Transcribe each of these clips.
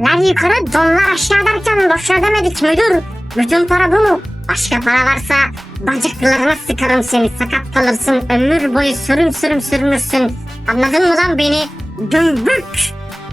Lan yukarı donlar aşağı derken boşuna demedik müdür. Bütün para bu mu? Başka para varsa bacaklarına sıkarım seni. Sakat kalırsın. Ömür boyu sürüm sürüm sürünürsün. Anladın mı lan beni? Dümbük.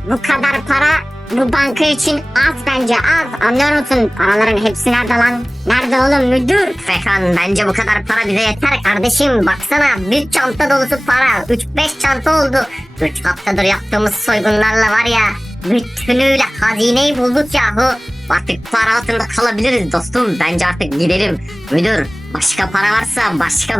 Bu kadar para bu banka için az bence az. Anlıyor musun? Paraların hepsi nerede lan? Nerede oğlum müdür? Fekan bence bu kadar para bize yeter kardeşim. Baksana bir çanta dolusu para. 3-5 çanta oldu. 3 haftadır yaptığımız soygunlarla var ya. Bütünüyle hazineyi bulduk yahu. Artık para altında kalabiliriz dostum. Bence artık gidelim. Müdür başka para varsa başka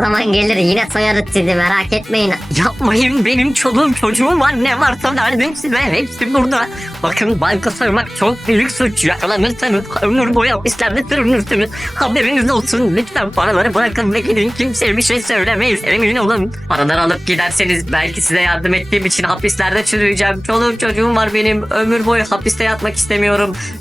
zaman gelir. Yine soyarız sizi merak etmeyin. Yapmayın benim çoluğum çocuğum var ne varsa verdim size hepsi burada. Bakın banka soymak çok büyük suç yakalanırsanız ömür boyu hapislerde sürünürsünüz. Haberiniz olsun lütfen paraları bırakın ve gidin kimseye bir şey söylemeyiz emin olun. Paraları alıp giderseniz belki size yardım ettiğim için hapislerde çürüyeceğim. Çoluğum çocuğum var benim ömür boyu hapiste yatmak istemiyorum.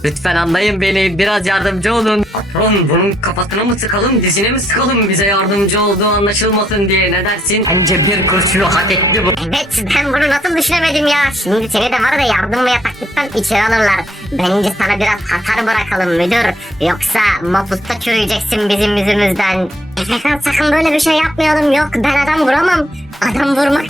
Lütfen anlayın beni biraz yardımcı olun. Patron bunun kafasına mı sıkalım dizine mi sıkalım bize yardımcı olduğu anlaşılmasın diye ne dersin? Bence bir kurşunu hak etti bu. Evet ben bunu nasıl düşünemedim ya. Şimdi seni de var da yardım ve yataklıktan içeri alırlar. Bence sana biraz hasar bırakalım müdür. Yoksa mapusta çürüyeceksin bizim yüzümüzden. Efekan sakın böyle bir şey yapmayalım. Yok ben adam vuramam. Adam vurmak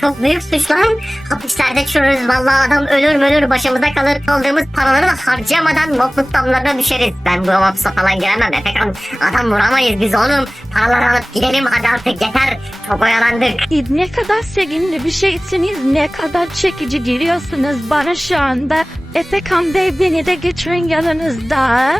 çok büyük suç lan. Hapislerde çürürüz vallahi adam ölür ölür başımıza kalır. Aldığımız paraları da harcayamadan mopus damlarına düşeriz. Ben bu mapusa falan giremem Efekan. Adam vuramayız biz oğlum. Paraları alıp gidelim hadi artık yeter. Çok oyalandık. Ne kadar sevimli bir şeysiniz, ne kadar çekici geliyorsunuz bana şu anda. Efekan Bey beni de getirin yanınızda.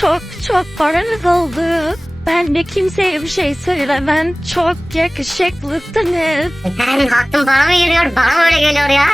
Çok çok paranız oldu. Ben de kimseye bir şey söylemem. Çok yakışıklısınız. Ben hakkım bana mı geliyor? Bana mı öyle geliyor ya?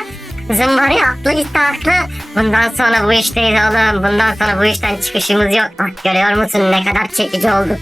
Kızım var ya aklı gitti aklı. Bundan sonra bu işteyiz oğlum. Bundan sonra bu işten çıkışımız yok. Bak görüyor musun ne kadar çekici olduk.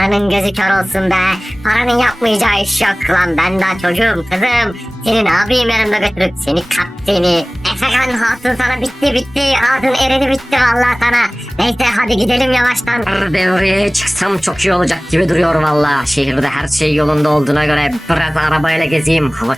Paranın gözü kör olsun be. Paranın yapmayacağı iş yok lan. Ben daha çocuğum kızım. Senin abim yanımda götürüp seni kat seni. Efekan hatun sana bitti bitti. Hatun eridi bitti vallahi sana. Neyse hadi gidelim yavaştan. Devreye çıksam çok iyi olacak gibi duruyor valla. Şehirde her şey yolunda olduğuna göre biraz arabayla gezeyim. Hava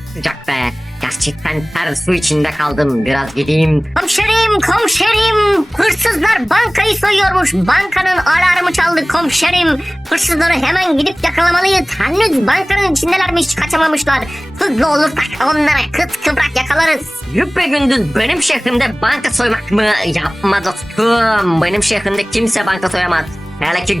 sıcak be. Gerçekten ter su içinde kaldım. Biraz gideyim. Komiserim, komiserim. Hırsızlar bankayı soyuyormuş. Bankanın alarmı çaldı komiserim. Hırsızları hemen gidip yakalamalıyız. Henüz bankanın içindelermiş, kaçamamışlar. Hızlı olursak onlara kıt kıvrak yakalarız. Yüpe gündüz benim şehrimde banka soymak mı? Yapma dostum. Benim şehrimde kimse banka soyamaz. Hele ki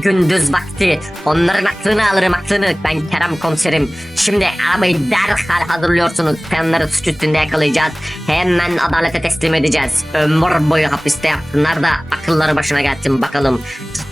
gündüz vakti. Onların aklını alırım aklını. Ben Kerem komiserim. Şimdi arabayı derhal hazırlıyorsunuz. Onları suç üstünde yakalayacağız. Hemen adalete teslim edeceğiz. Ömür boyu hapiste yapsınlar da akılları başına gelsin bakalım.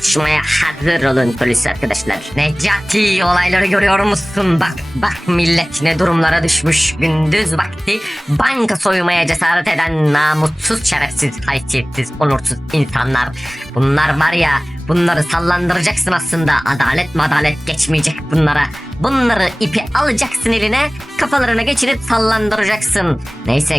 Tutuşmaya hazır olun polis arkadaşlar. Necati olayları görüyor musun? Bak bak millet ne durumlara düşmüş. Gündüz vakti banka soymaya cesaret eden namussuz, şerefsiz, haysiyetsiz, onursuz insanlar. Bunlar var ya bunları sallandıracaksın aslında. Adalet madalet geçmeyecek bunlara. Bunları ipi alacaksın eline, kafalarına geçirip sallandıracaksın. Neyse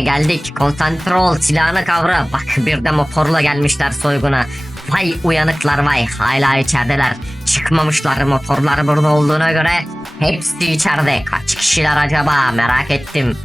geldik. Konsantre ol, silahını kavra. Bak bir de motorla gelmişler soyguna. Vay uyanıklar vay. Hala içerideler. Çıkmamışlar motorlar burada olduğuna göre. Hepsi içeride. Kaç kişiler acaba merak ettim.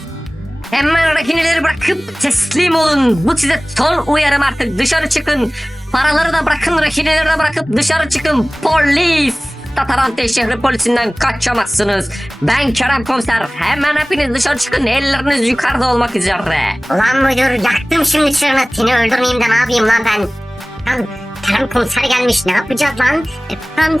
Hemen rehineleri bırakıp teslim olun. Bu size son uyarım artık. Dışarı çıkın. Paraları da bırakın, rehineleri de bırakıp dışarı çıkın. Polis! Tatarante şehri polisinden kaçamazsınız. Ben Kerem Komiser. Hemen hepiniz dışarı çıkın. Elleriniz yukarıda olmak üzere. Ulan müdür yaktım şimdi çırını. Seni öldürmeyeyim de ne yapayım lan ben? Lan Kerem komiser gelmiş ne yapacağız lan? E, Lan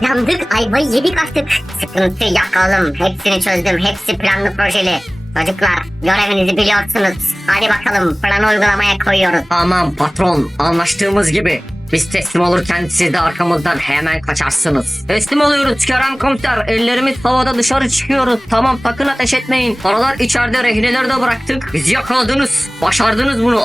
yandık ayvayı yedik artık. Sıkıntı yok oğlum. Hepsini çözdüm. Hepsi planlı projeli. Çocuklar görevinizi biliyorsunuz. Hadi bakalım planı uygulamaya koyuyoruz. Tamam patron anlaştığımız gibi. Biz teslim olurken siz de arkamızdan hemen kaçarsınız. Teslim oluyoruz Kerem komiser. Ellerimiz havada dışarı çıkıyoruz. Tamam sakın ateş etmeyin. Paralar içeride rehineleri de bıraktık. Bizi yakaladınız. Başardınız bunu.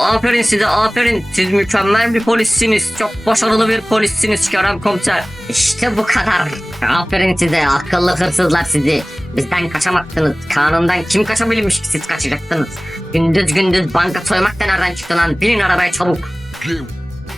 Aferin size aferin. Siz mükemmel bir polissiniz. Çok başarılı bir polissiniz Kerem komiser. İşte bu kadar. Aferin size akıllı hırsızlar sizi. Bizden kaçamazsınız. Kanundan kim kaçabilmiş ki siz kaçacaksınız. Gündüz gündüz banka soymak da nereden çıktı lan? Binin arabaya çabuk.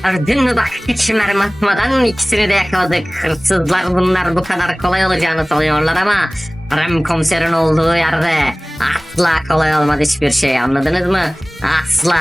Gördün mü bak hiç mermi atmadan ikisini de yakaladık. Hırsızlar bunlar bu kadar kolay olacağını sanıyorlar ama Rem komiserin olduğu yerde asla kolay olmadı hiçbir şey anladınız mı? Asla.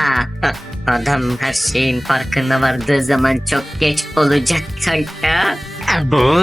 Adam her şeyin farkına vardığı zaman çok geç olacak kanka. Bu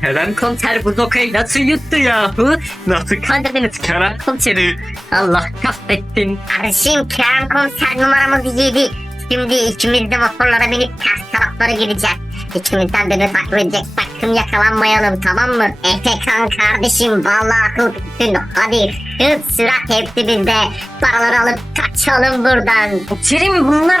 Kerem komiser bu zokayı nasıl yuttu yahu? Nasıl kandırdınız Kerem komiseri? Allah kahretsin. Kardeşim Kerem komiser numaramızı yedi. Şimdi ikimiz de motorlara binip ters taraflara gideceğiz. İkimizden birini edecek. Sakın yakalanmayalım tamam mı? Efekan kardeşim vallahi akıl tutun. Hadi hız sürat hepsi bizde. Paraları alıp kaçalım buradan. Kerim bunlar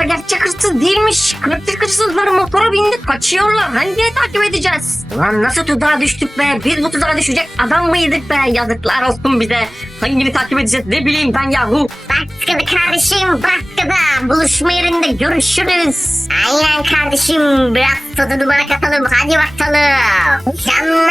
gerçek hırsız değilmiş. Kırtık hırsızları motora bindi kaçıyorlar. Hangi takip edeceğiz? Lan nasıl tuzağa düştük be? Biz bu tuzağa düşecek adam mıydık be? Yazıklar olsun bize. Hangini takip edeceğiz ne bileyim ben yahu. Baskıda kardeşim baskıda. Buluşma yerinde görüşürüz. Aynen kardeşim biraz tadı dumana katalım hadi bakalım. Yanmaya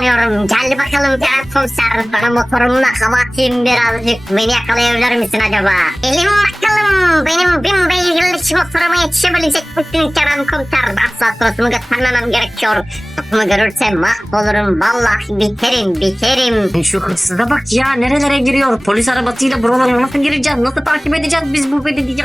edecek sanıyorum. Gel bakalım Kerem komiser. Bana motorumla hava atayım birazcık. Beni yakalayabilir misin acaba? Elim bakalım. Benim bin beygirlik motoruma yetişebilecek misin Kerem komiser? Asla sırasımı göstermemem gerekiyor. Topumu görürsem mahvolurum. Vallahi biterim biterim. Şu hırsıza bak ya nerelere giriyor. Polis arabasıyla buralara nasıl gireceğiz? Nasıl takip edeceğiz biz bu belediye?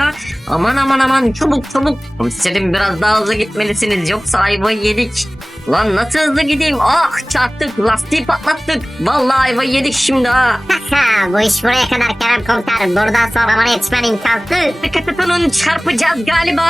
Aman aman aman çabuk çabuk. Komiserim biraz daha hızlı gitmelisiniz yoksa ayvayı yedik. Lan nasıl hızlı gideyim? Ah çarptık lastiği patlattık. Vallahi ayvayı yedik şimdi ha. Bu iş buraya kadar Kerem komiser. Buradan sonra bana yetişmen imkansız. Dikkat et onun çarpacağız galiba.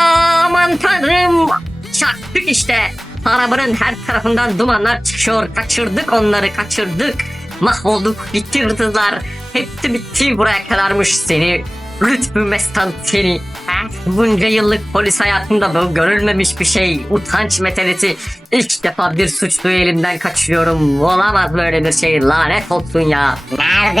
Aman tanrım. Çarptık işte. Arabanın her tarafından dumanlar çıkıyor. Kaçırdık onları kaçırdık. Mahvolduk bitti hırsızlar. Hepsi bitti buraya kadarmış seni. Lütfü mestan seni. Ha? Bunca yıllık polis hayatımda bu görülmemiş bir şey. Utanç meselesi. İlk defa bir suçluyu elimden kaçırıyorum. Olamaz böyle bir şey. Lanet olsun ya. Nerede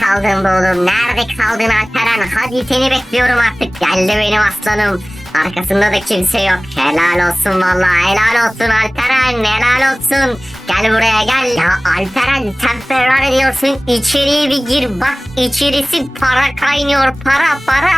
kaldın be oğlum? Nerede kaldın Alperen? Hadi seni bekliyorum artık. Geldi benim aslanım. Arkasında da kimse yok. Helal olsun vallahi. Helal olsun Alperen. Helal olsun. Gel buraya gel. Ya Alperen sen ferrar ediyorsun. İçeriye bir gir. Bak içerisi para kaynıyor. Para para.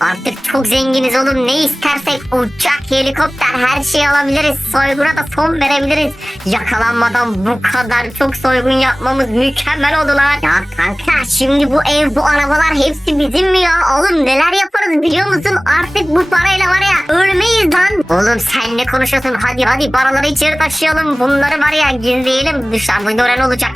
Artık çok zenginiz oğlum. Ne istersek uçak, helikopter her şeyi alabiliriz. Soyguna da son verebiliriz. Yakalanmadan bu kadar çok soygun yapmamız mükemmel oldu lan. Ya kanka şimdi bu ev, bu arabalar hepsi bizim mi ya? Oğlum neler yaparız biliyor musun? Artık bu parayla var ya ölmeyiz lan. Oğlum sen ne konuşuyorsun? Hadi hadi paraları içeri taşıyalım. Bunları var ya gizleyelim. Dışarıda gören olacak.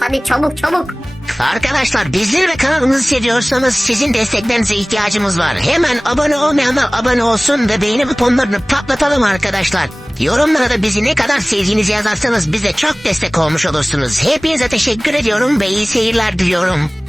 Hadi çabuk çabuk. Arkadaşlar bizleri ve kanalımızı seviyorsanız sizin desteklerinize ihtiyacımız var. Hemen abone olmayanlar abone olsun ve beğeni butonlarını patlatalım arkadaşlar. Yorumlara da bizi ne kadar sevdiğinizi yazarsanız bize çok destek olmuş olursunuz. Hepinize teşekkür ediyorum ve iyi seyirler diliyorum.